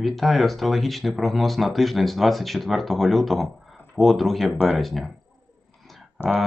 Вітаю! Астрологічний прогноз на тиждень з 24 лютого по 2 березня.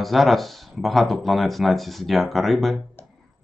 Зараз багато планет знаці Зодіака Риби.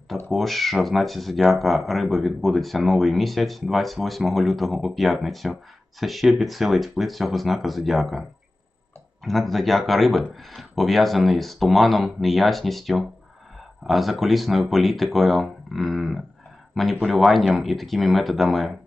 Також в знаці Зодіака Риби відбудеться новий місяць 28 лютого у п'ятницю. Це ще підсилить вплив цього знака Зодіака. Знак Зодіака Риби пов'язаний з туманом, неясністю, а, закулісною політикою, маніпулюванням і такими методами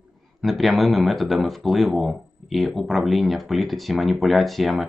непрямими методами впливу і управління в політиці, маніпуляціями.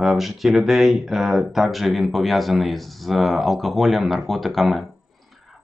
Е, В житті людей е, також він пов'язаний з алкоголем, наркотиками,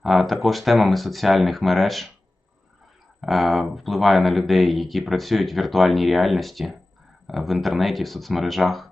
а також темами соціальних мереж, е, впливає на людей, які працюють в віртуальній реальності е, в інтернеті, в соцмережах.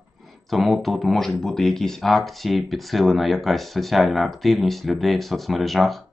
Тому тут можуть бути якісь акції, підсилена якась соціальна активність людей в соцмережах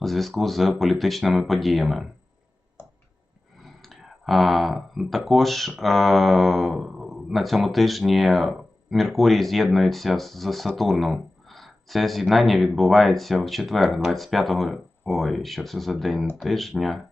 у зв'язку з політичними подіями. Також е, на цьому тижні Меркурій з'єднується з Сатурном. Це з'єднання відбувається в четвер, 25-го. Ой, що це за день тижня?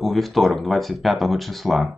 У вівторок, 25 числа.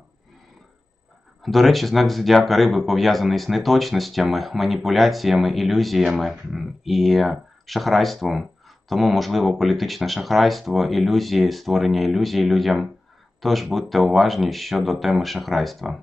До речі, знак Зодіака Риби пов'язаний з неточностями, маніпуляціями, ілюзіями і шахрайством. Тому, можливо, політичне шахрайство, ілюзії, створення ілюзій людям. Тож будьте уважні щодо теми шахрайства.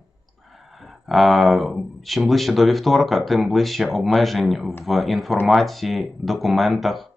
Чим ближче до вівторка, тим ближче обмежень в інформації, документах,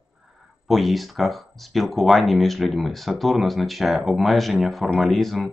поїздках, спілкуванні між людьми. Сатурн означає обмеження, формалізм,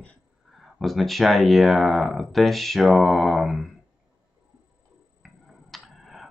означає те, що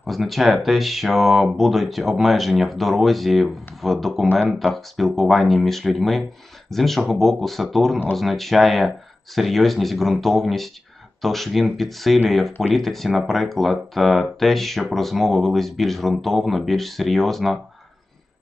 означає те, що будуть обмеження в дорозі, в документах, в спілкуванні між людьми. З іншого боку, Сатурн означає серйозність, ґрунтовність. Тож він підсилює в політиці, наприклад, е, те, щоб розмови велись більш ґрунтовно, більш серйозно.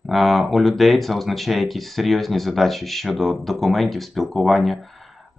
Е, У людей це означає якісь серйозні задачі щодо документів, спілкування,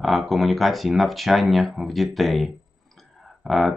е, комунікацій, навчання в дітей.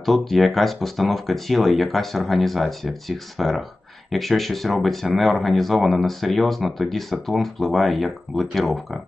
Тут є якась постановка цілей, якась організація в цих сферах. Якщо щось робиться неорганізовано, несерйозно, тоді Сатурн впливає як блокіровка.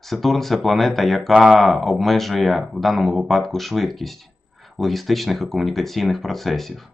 Сатурн це планета, яка обмежує в даному випадку швидкість логістичних і комунікаційних процесів.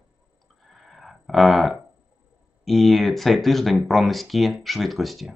І цей тиждень про низькі швидкості.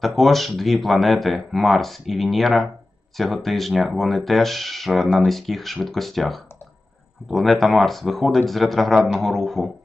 Також дві планети Марс і Венера цього тижня, вони теж е, на низьких швидкостях. Планета Марс виходить з ретроградного руху,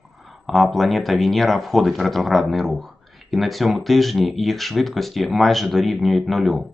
а планета Венера входить в ретроградний рух. І на цьому тижні їх швидкості майже дорівнюють нулю.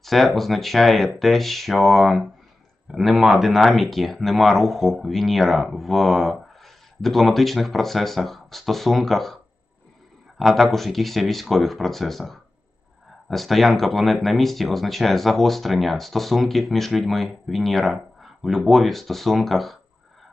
Це означає те, що нема динаміки, нема руху Венера в дипломатичних процесах, в стосунках, а також якихось військових процесах. Стоянка планет на місці означає загострення стосунків між людьми Венера, в любові, в стосунках,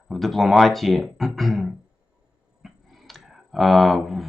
в дипломатії,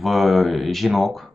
в жінок.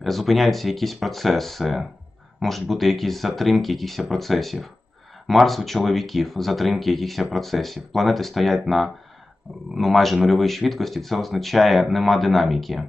Зупиняються якісь процеси, можуть бути якісь затримки якихось процесів. Марс у чоловіків, затримки якихось процесів. Планети стоять на ну, майже нульовій швидкості, це означає нема динаміки.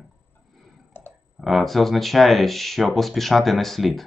Е, Це означає, що поспішати не слід.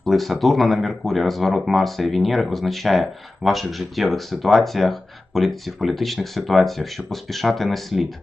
Вплив Сатурна на Меркурій, розворот Марса і Венери означає в ваших життєвих ситуаціях, в політичних ситуаціях, що поспішати не слід.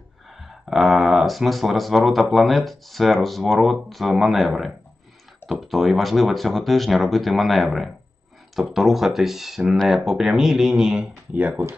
Е, Смисл розворота планет це розворот маневри. Тобто, і важливо цього тижня робити маневри. Тобто рухатись не по прямій лінії, як от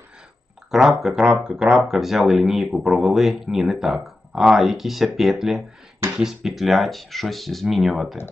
крапка, крапка, крапка, взяли лінійку, провели. Ні, не так. А якісь петлі, якісь петлять, щось змінювати.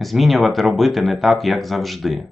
Змінювати робити не так, як завжди.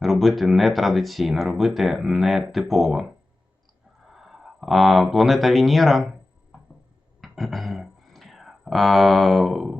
Робити не традиційно, робити не типово. А планета Венера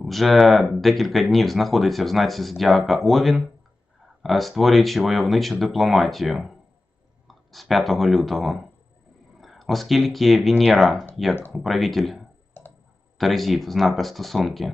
вже декілька днів знаходиться в знаці Зодіака Овін, створюючи войовничу дипломатію з 5 лютого. Оскільки Венера, як управитель Терезів знака стосунки,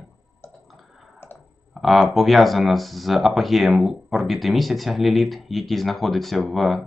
пов'язана з апогеєм орбіти місяця Ліліт, який знаходиться в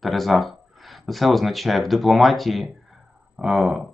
Терезах, це означає в дипломатії е,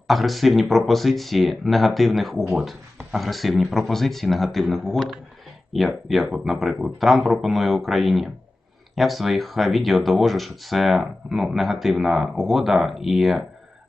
агресивні пропозиції негативних угод. Агресивні пропозиції негативних угод. як, як от, наприклад, Трамп пропонує Україні. Я в своїх відео довожу, що це ну, негативна угода, і,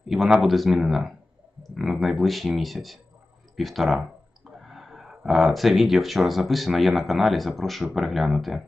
і вона буде змінена в найближчий місяць, півтора. Це відео вчора записано, є на каналі, запрошую переглянути.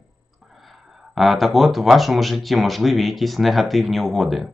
Так от, в вашому житті можливі якісь негативні угоди,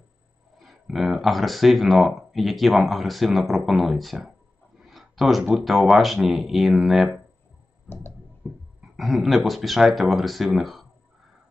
е, агресивно, які вам агресивно пропонуються. Тож будьте уважні і не, не поспішайте в агресивних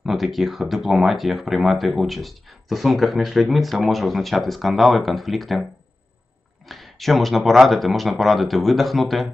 ну, таких дипломатіях приймати участь. В стосунках між людьми це може означати скандали, конфлікти. Що можна порадити? Можна порадити видихнути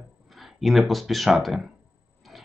і не поспішати.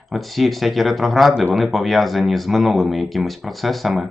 Оці всякі ретрогради, вони пов'язані з минулими якимись процесами,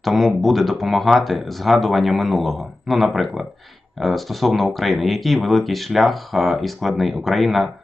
тому буде допомагати згадування минулого. Ну, наприклад, е, стосовно України, який великий шлях е, і складний Україна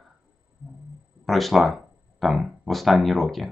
пройшла там в останні роки.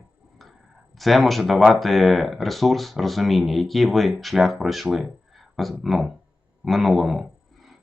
Це може давати ресурс розуміння, який ви шлях пройшли ну, минулому.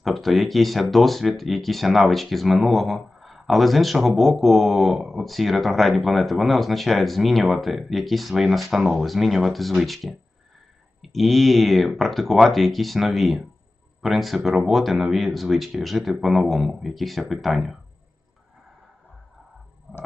Тобто якийсь досвід, якісь навички з минулого. Але з іншого боку, ці ретроградні планети вони означають змінювати якісь свої настанови, змінювати звички і практикувати якісь нові принципи роботи, нові звички, жити по-новому в якихось питаннях.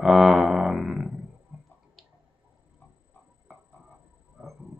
Ем,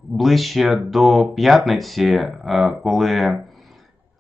Ближче до п'ятниці, е, коли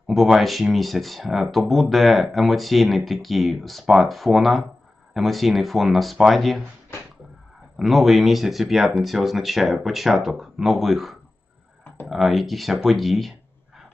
убиваючий місяць, е, то буде емоційний такий спад фона, емоційний фон на спаді. Новий місяць у п'ятниці означає початок нових е, якихось подій.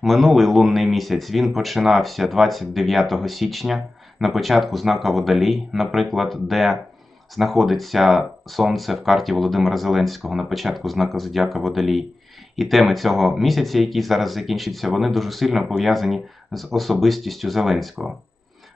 Минулий лунний місяць він починався 29 січня на початку знака Водолій, наприклад, де знаходиться Сонце в карті Володимира Зеленського на початку знака Зодіака Водолій. І теми цього місяця, який зараз закінчиться, вони дуже сильно пов'язані з особистістю Зеленського.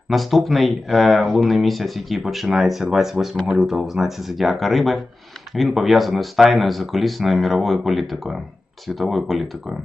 Наступний е, лунний місяць, який починається 28 лютого в знаці Зодіака Риби, він пов'язаний з тайною закулісною міровою політикою, світовою політикою.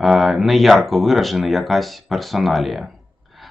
Е, неярко виражена якась персоналія.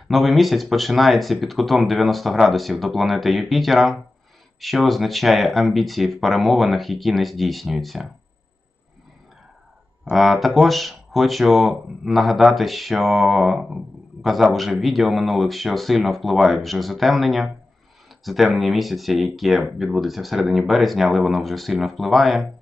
Новий місяць починається під кутом 90 градусів до планети Юпітера, що означає амбіції в перемовинах, які не здійснюються. Також хочу нагадати, що казав уже в відео минулих, що сильно впливають вже затемнення. Затемнення місяця, яке відбудеться всередині березня, але воно вже сильно впливає.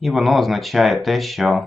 І воно означає те, що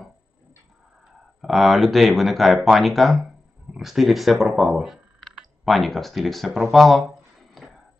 людей виникає паніка в стилі все пропало. Паніка в стилі все пропало.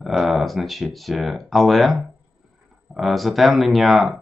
Е, значить, е, але е, затемнення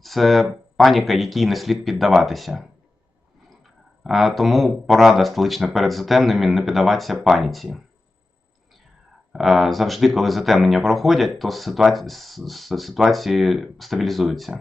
це паніка, якій не слід піддаватися. Тому порада столична перед затемненням не піддаватися паніці. Завжди, коли затемнення проходять, то ситуації стабілізуються.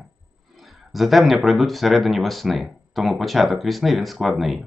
Затемнення пройдуть всередині весни, тому початок весни він складний.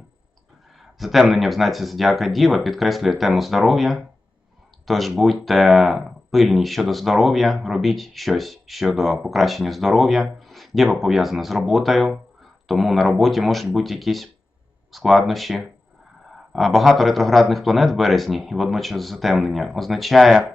Затемнення в знаці Зодіака Діва підкреслює тему здоров'я. Тож будьте пильні щодо здоров'я, робіть щось щодо покращення здоров'я. Діва пов'язана з роботою, тому на роботі можуть бути якісь складнощі. Багато ретроградних планет в березні і водночас затемнення означає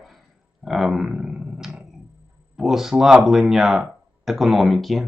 ем, послаблення економіки,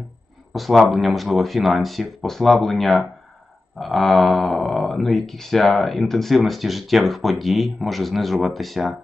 послаблення, можливо, фінансів, послаблення а, ну, якихось інтенсивності життєвих подій, може знижуватися,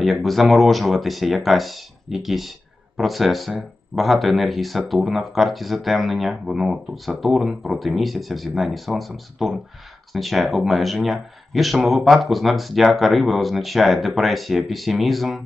якби заморожуватися якась, якісь процеси. Багато енергії Сатурна в карті затемнення. Воно тут Сатурн проти місяця в з'єднанні з Сонцем. Сатурн означає обмеження. В іншому випадку знак Зодіака Риби означає депресія, песимізм.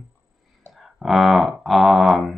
А, а,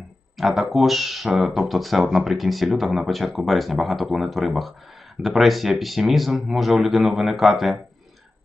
а також, е, тобто це от наприкінці лютого, на початку березня, багато планет у рибах. Депресія, песимізм може у людини виникати.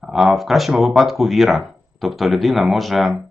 А в кращому випадку віра. Тобто людина може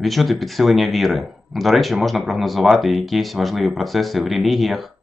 відчути підсилення віри. До речі, можна прогнозувати якісь важливі процеси в релігіях.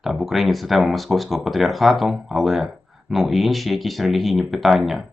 Там в Україні це тема Московського патріархату, але ну, і інші якісь релігійні питання.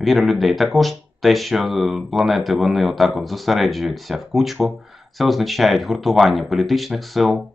Віра людей. Також те, що планети вони отак от зосереджуються в кучку, це означає гуртування політичних сил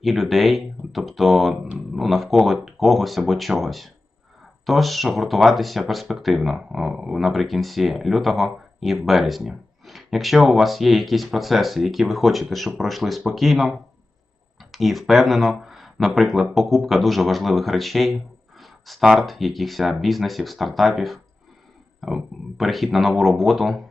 і людей, тобто ну, навколо когось або чогось. Тож гуртуватися перспективно наприкінці лютого і в березні. Якщо у вас є якісь процеси, які ви хочете, щоб пройшли спокійно і впевнено, наприклад, покупка дуже важливих речей, старт якихось бізнесів, стартапів, перехід на нову роботу,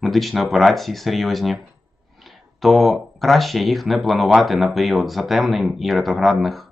медичні операції серйозні, то краще їх не планувати на період затемнень і ретроградних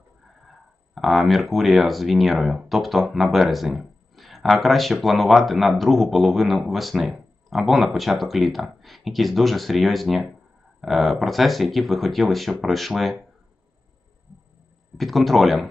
Меркурія з Венерою, тобто на березень. А краще планувати на другу половину весни або на початок літа. Якісь дуже серйозні е, процеси, які б ви хотіли, щоб пройшли під контролем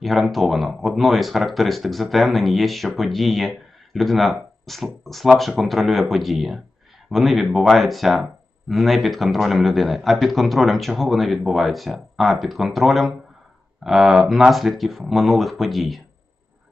і гарантовано. Одною з характеристик затемнень є, що події, людина слабше контролює події. Вони відбуваються не під контролем людини. А під контролем чого вони відбуваються? А під контролем наслідків минулих подій.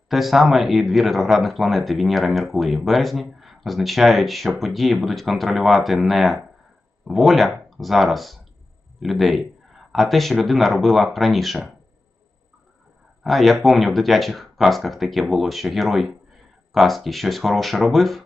Те саме і дві ретроградних планети Венера Меркурій в березні означають, що події будуть контролювати не воля зараз людей, а те, що людина робила раніше. А я пам'ятаю, в дитячих казках таке було, що герой казки щось хороше робив,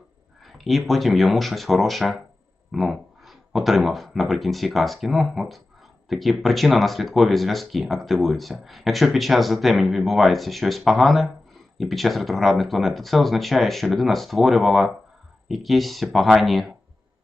і потім йому щось хороше ну, отримав наприкінці казки. Ну, от такі причинно-наслідкові зв'язки активуються. Якщо під час затемнень відбувається щось погане, і під час ретроградних планет, то це означає, що людина створювала якісь погані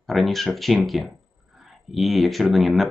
раніше вчинки. І якщо людині не,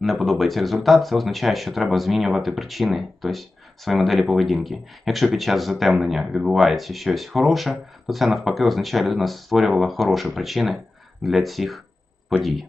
не подобається результат, це означає, що треба змінювати причини, тобто свої моделі поведінки. Якщо під час затемнення відбувається щось хороше, то це навпаки означає, що людина створювала хороші причини для цих подій.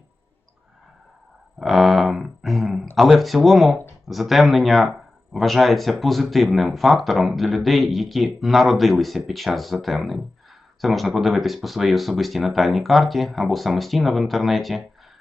Е, Але в цілому затемнення вважається позитивним фактором для людей, які народилися під час затемнень. Це можна подивитись по своїй особистій натальній карті або самостійно в інтернеті,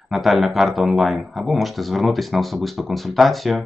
натальна карта онлайн, або можете звернутися на особисту консультацію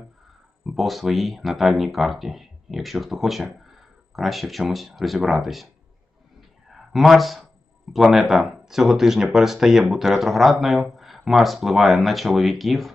по своїй натальній карті, якщо хто хоче краще в чомусь розібратись. Марс, планета цього тижня перестає бути ретроградною. Марс впливає на чоловіків,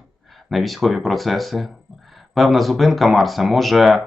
на військові процеси. Певна зупинка Марса може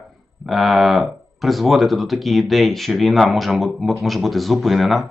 е, призводити до таких ідей, що війна може, може бути зупинена,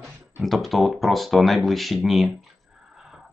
тобто от просто найближчі дні.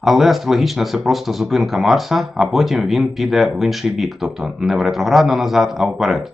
Але астрологічно це просто зупинка Марса, а потім він піде в інший бік, тобто не в ретроградно назад, а вперед.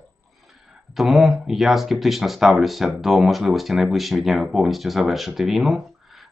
Тому я скептично ставлюся до можливості найближчими днями повністю завершити війну.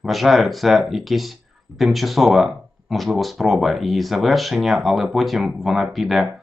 Вважаю, це якась тимчасова, можливо, спроба її завершення, але потім вона піде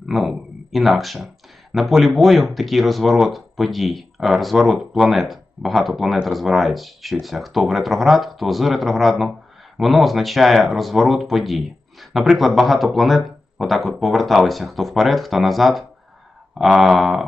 ну, інакше. На полі бою такий розворот подій, е, розворот планет, багато планет розвиваються, хто в ретроград, хто з ретроградно, воно означає розворот подій. Наприклад, багато планет отак от поверталися хто вперед, хто назад. А,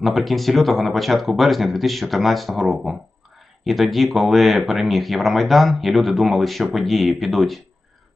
наприкінці лютого, на початку березня 2014 року. І тоді, коли переміг Євромайдан, і люди думали, що події підуть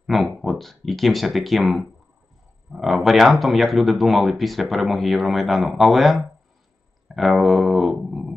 ну, от, якимось таким е, варіантом, як люди думали після перемоги Євромайдану. Але е,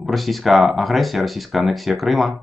російська агресія, російська анексія Крима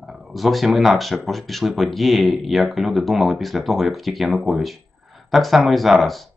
е, зовсім інакше пішли події, як люди думали після того, як втік Янукович. Так само і зараз.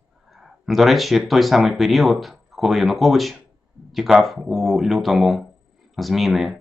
До речі, той самий період, коли Янукович тікав у лютому зміни,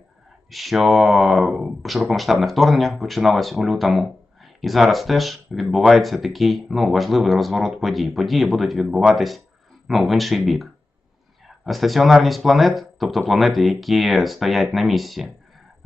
що широкомасштабне вторгнення починалось у лютому. І зараз теж відбувається такий ну, важливий розворот подій. Події будуть відбуватись ну, в інший бік. Стаціонарність планет, тобто планети, які стоять на місці,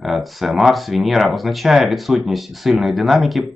е, це Марс, Венера, означає відсутність сильної динаміки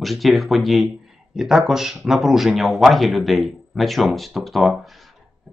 життєвих подій, і також напруження уваги людей на чомусь. Тобто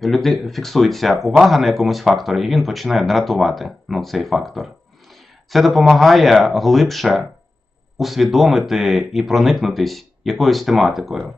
люди, фіксується увага на якомусь факторі, і він починає дратувати ну, цей фактор. Це допомагає глибше усвідомити і проникнутись якоюсь тематикою.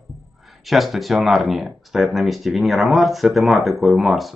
Зараз стаціонарні стоять на місці Венера Марс, це тематикою Марс,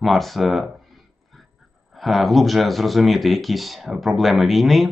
Марс е, е, глубже зрозуміти якісь проблеми війни,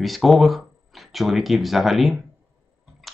військових, чоловіків взагалі.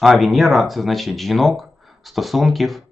А Венера це значить жінок, стосунків,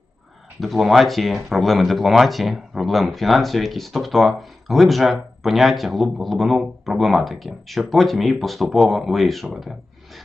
дипломатії, проблеми дипломатії, проблеми фінансів якісь. Тобто глибже поняття, глиб, глибину проблематики, щоб потім її поступово вирішувати.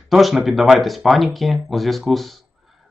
Тож не піддавайтесь паніки у зв'язку з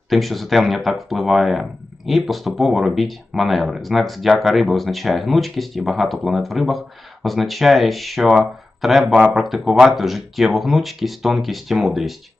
тим, що затемнення так впливає, і поступово робіть маневри. Знак зодіака риби означає гнучкість, і багато планет в рибах означає, що треба практикувати життєву гнучкість, тонкість і мудрість.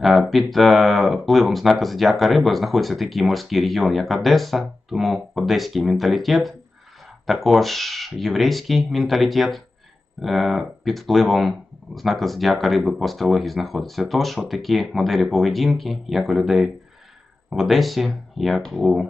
Е, Під е, впливом знака зодіака риби знаходиться такий морський регіон, як Одеса, тому одеський менталітет, також єврейський менталітет під впливом знака зодіака риби по астрології знаходиться. Тож такі моделі поведінки, як у людей в Одесі, як у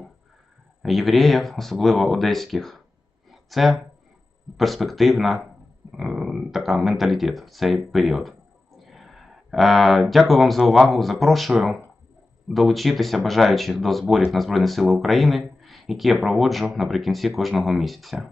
євреїв, особливо одеських, це перспективна е, така менталітет в цей період. Е, Дякую вам за увагу. Запрошую долучитися бажаючих до зборів на Збройні Сили України, які я проводжу наприкінці кожного місяця.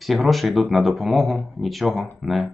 Всі гроші йдуть на допомогу, нічого не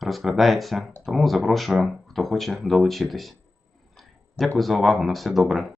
розкрадається, тому запрошую, хто хоче долучитись. Дякую за увагу. На все добре.